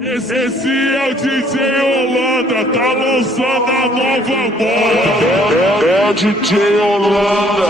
Esse, esse é o DJ Holanda, tá lançando a nova moda. É, é, é DJ Holanda,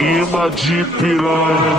imã de piranha,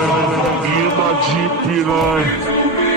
imã de piranha,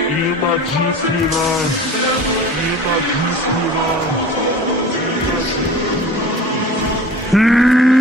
imã de piranha, imã de piranha. He's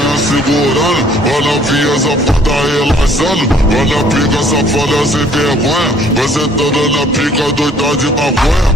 maconha segurando na via safada relaxando Vai na pica safada sem vergonha Vai sentando na pica doida de maconha.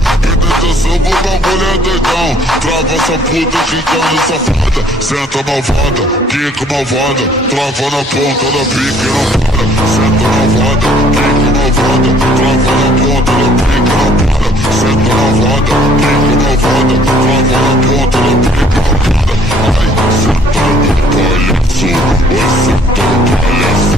Atenção pro bagulho é doidão Trava essa puta quicando safada Senta malvada, quica malvada Trava na ponta da pica e não para. Senta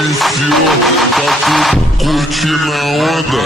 viciou, tá tudo curtindo a onda.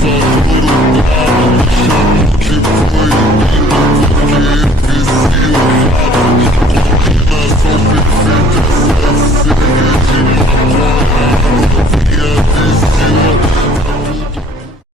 Só por um carro, chamo de proibido, porque